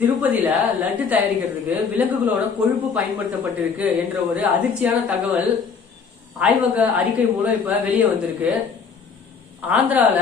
திருப்பதியில லட்டு தயாரிக்கிறதுக்கு விலங்குகளோட கொழுப்பு பயன்படுத்தப்பட்டிருக்கு என்ற ஒரு அதிர்ச்சியான தகவல் ஆய்வக அறிக்கை மூலம் இப்ப வெளியே வந்திருக்கு. ஆந்திரால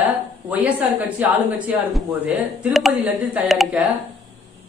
ஒய்எஸ்ஆர் கட்சி ஆளுங்கட்சியா இருக்கும்போது திருப்பதி லட்டு தயாரிக்க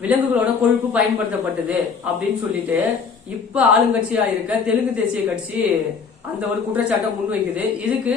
விலங்குகளோட கொழுப்பு பயன்படுத்தப்பட்டது அப்படின்னு சொல்லிட்டு இப்ப ஆளுங்கட்சியா இருக்க தெலுங்கு தேசிய கட்சி அந்த ஒரு குற்றச்சாட்டை முன்வைக்குது. இதுக்கு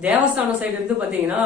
தேவஸ்தானம் சைடு இருந்து பாத்தீங்கன்னா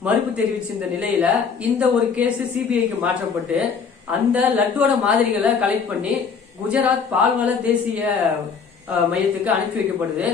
மறுப்பு தெரிவிச்சிருந்த நிலையில இந்த ஒரு கேஸ் சிபிஐக்கு மாற்றப்பட்டு அந்த லட்டோட மாதிரிகளை கலெக்ட் பண்ணி குஜராத் பால்வள தேசிய மையத்துக்கு அனுப்பி வைக்கப்படுது.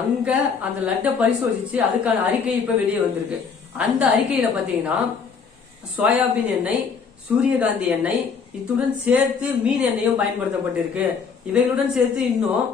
அங்க அந்த லட்டை பரிசோதிச்சு அதுக்கான அறிக்கை இப்ப வெளியே வந்திருக்கு. அந்த அறிக்கையில பாத்தீங்கன்னா சோயாபீன் எண்ணெய் சூரியகாந்தி எண்ணெய் இத்துடன் சேர்த்து மீன் எண்ணெயும் பயன்படுத்தப்பட்டிருக்கு. இவைகளுடன் சேர்த்து இன்னும்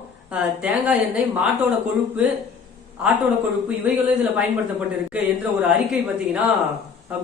தேங்காய் எண்ணெய் மாட்டோட கொழுப்பு ஆட்டோட கொழுப்பு இவைகளும் இதுல பயன்படுத்தப்பட்டிருக்கு என்ற ஒரு அறிக்கை பாத்தீங்கன்னா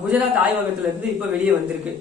குஜராத் ஆய்வகத்துல இருந்து இப்ப வெளியே வந்திருக்கு.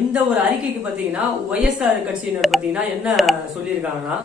இந்த ஒரு அறிக்கைக்கு பாத்தீங்கன்னா ஒய்எஸ்ஆர் கட்சியினர் பாத்தீங்கன்னா என்ன சொல்லியிருக்காங்கன்னா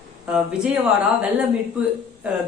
விஜயவாடா வெள்ள மீட்பு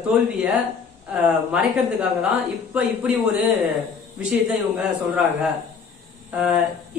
தோல்விய மறைக்கிறதுக்காக தான் இப்ப இப்படி ஒரு விஷயத்த இவங்க சொல்றாங்க.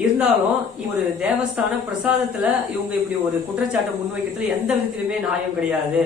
இருந்தாலும் ஒரு தேவஸ்தான பிரசாதத்துல இவங்க இப்படி ஒரு குற்றச்சாட்டை முன்வைக்கிறதுல எந்த விதத்திலுமே நியாயம் கிடையாது.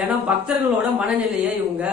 ஏன்னா பக்தர்களோட மனநிலையை இவங்க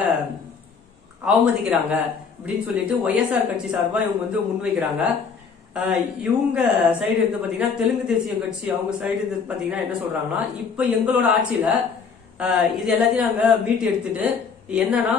அவமதிக்கிறாங்க அப்படின்னு சொல்லிட்டு ஒய்எஸ்ஆர் கட்சி சார்பா இவங்க வந்து முன்வைக்கிறாங்க. இவங்க சைடு இருந்து பாத்தீங்கன்னா தெலுங்கு தேசிய கட்சி அவங்க சைடு இருந்து பாத்தீங்கன்னா என்ன சொல்றாங்கன்னா இப்ப எங்களோட ஆட்சியில இது எல்லாத்தையும் நாங்க மீட்டு எடுத்துட்டு என்னன்னா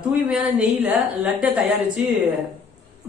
தூய்மையான நெய்ல லட்டை தயாரிச்சு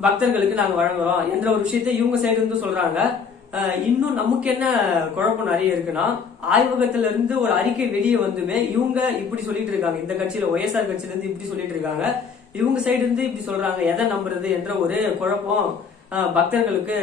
பக்தர்களுக்கு நாங்க வழங்குறோம். என்ற ஒரு விஷயத்த இவங்க சைடு இருந்து சொல்றாங்க. அஹ் இன்னும் நமக்கு என்ன குழப்பம் நிறைய இருக்குன்னா ஆய்வகத்துல இருந்து ஒரு அறிக்கை வெளியே வந்துமே இவங்க இப்படி சொல்லிட்டு இருக்காங்க. இந்த கட்சியில ஒய்எஸ்ஆர் கட்சியில இருந்து இப்படி சொல்லிட்டு இருக்காங்க. இவங்க சைடு இருந்து இப்படி சொல்றாங்க. எதை நம்புறது என்ற ஒரு குழப்பம் பக்தர்களுக்கு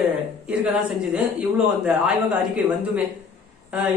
இருக்கதான் செஞ்சது. இவ்வளவு அந்த ஆய்வக அறிக்கை வந்துமே.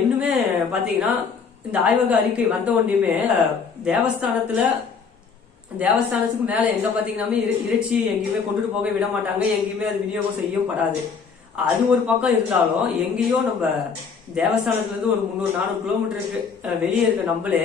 இன்னுமே பாத்தீங்கன்னா இந்த ஆய்வக அறிக்கை வந்த உடனேயுமே தேவஸ்தானத்துல தேவஸ்தானத்துக்கு மேல எங்க பாத்தீங்கன்னா இறைச்சி எங்கேயுமே கொண்டுட்டு போக விட மாட்டாங்க. எங்கேயுமே அது விநியோகம் செய்யவும் படாது. அது ஒரு பக்கம் இருந்தாலும் எங்கேயோ நம்ம தேவஸ்தானத்துல இருந்து ஒரு முந்நூறு நானூறு கிலோமீட்டருக்கு வெளியே இருக்க நம்மளே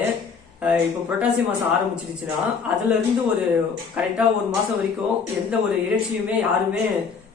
இப்போ புரட்டாசி மாசம் ஆரம்பிச்சிருச்சுன்னா அதுல இருந்து ஒரு கரெக்டா ஒரு மாசம் வரைக்கும் எந்த ஒரு இறைச்சியுமே யாருமே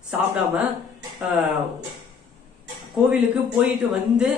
சாப்பிடாம கோவிலுக்கு போயிட்டு வந்து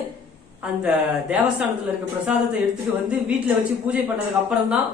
அந்த தேவஸ்தானத்துல இருக்க பிரசாதத்தை எடுத்துட்டு வந்து வீட்டுல வச்சு பூஜை பண்ணதுக்கு அப்புறம் தான்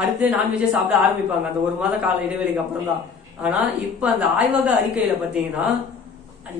அடுத்து நான்வெஜ்ஜை சாப்பிட ஆரம்பிப்பாங்க. அந்த ஒரு மாத கால இடைவெளிக்கு அப்புறம் தான் ஆனா இப்ப அந்த ஆய்வக அறிக்கையில பாத்தீங்கன்னா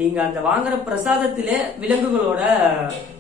நீங்க அந்த வாங்குற பிரசாதத்திலே விலங்குகளோட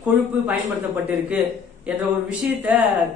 கொழுப்பு பயன்படுத்தப்பட்டிருக்கு. என்ற ஒரு விஷயத்த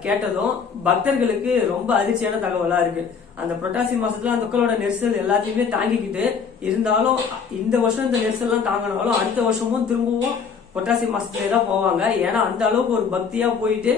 கேட்டதும் பக்தர்களுக்கு ரொம்ப அதிர்ச்சியான தகவலா இருக்கு. அந்த புரட்டாசி மாசத்துல அந்த மக்களோட நெரிசல் எல்லாத்தையுமே தாங்கிக்கிட்டு இருந்தாலும் இந்த வருஷம் இந்த நெரிசல் தாங்கினாலும் அடுத்த வருஷமும் திரும்பவும் புரட்டாசி மாசத்துலேயே தான் போவாங்க. ஏன்னா அந்த அளவுக்கு ஒரு பக்தியா போயிட்டு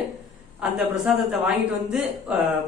அந்த பிரசாதத்தை வாங்கிட்டு வந்து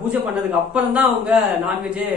பூஜை பண்ணதுக்கு அப்புறம் தான் அவங்க நான்வெஜ்ஜே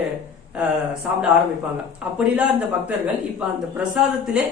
சாப்பிட ஆரம்பிப்பாங்க. அப்படிலாம் அந்த பக்தர்கள் இப்ப அந்த பிரசாதத்திலே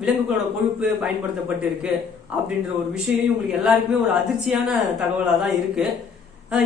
விலங்குகளோட கொழுப்பு பயன்படுத்தப்பட்டு இருக்கு அப்படின்ற ஒரு விஷயம் உங்களுக்கு எல்லாருக்குமே ஒரு அதிர்ச்சியான தகவலா தான் இருக்கு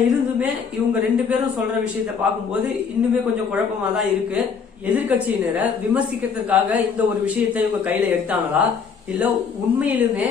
இருந்துமே இவங்க ரெண்டு பேரும் சொல்ற விஷயத்த பார்க்கும்போது இன்னுமே கொஞ்சம் குழப்பமா தான் இருக்கு. எதிர்கட்சியினரை விமர்சிக்கிறதுக்காக இந்த ஒரு விஷயத்தை இவங்க கையில எடுத்தாங்களா? இல்ல உண்மையிலுமே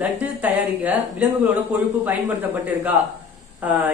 லட்டு தயாரிக்க விலங்குகளோட கொழுப்பு பயன்படுத்தப்பட்டிருக்கா?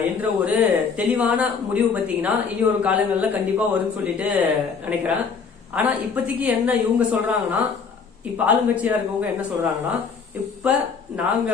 என்ற ஒரு தெளிவான முடிவு பாத்தீங்கன்னா இனி ஒரு காலங்களில் கண்டிப்பா வரும்னு சொல்லிட்டு நினைக்கிறேன். ஆனா இப்போதைக்கு என்ன இவங்க சொல்றாங்கன்னா இப்ப ஆளுங்கட்சியா இருக்கவங்க என்ன சொல்றாங்கன்னா இப்ப நாங்க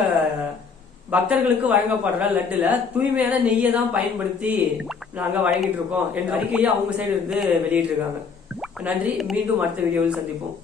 பக்தர்களுக்கு வழங்கப்படுற லட்டுல தூய்மையான நெய்யை தான் பயன்படுத்தி நாங்க வழங்கிட்டு இருக்கோம் என்ற அறிக்கையை அவங்க சைடு இருந்து வெளியிட்டு இருக்காங்க நன்றி. மீண்டும் அடுத்த வீடியோவில் சந்திப்போம்.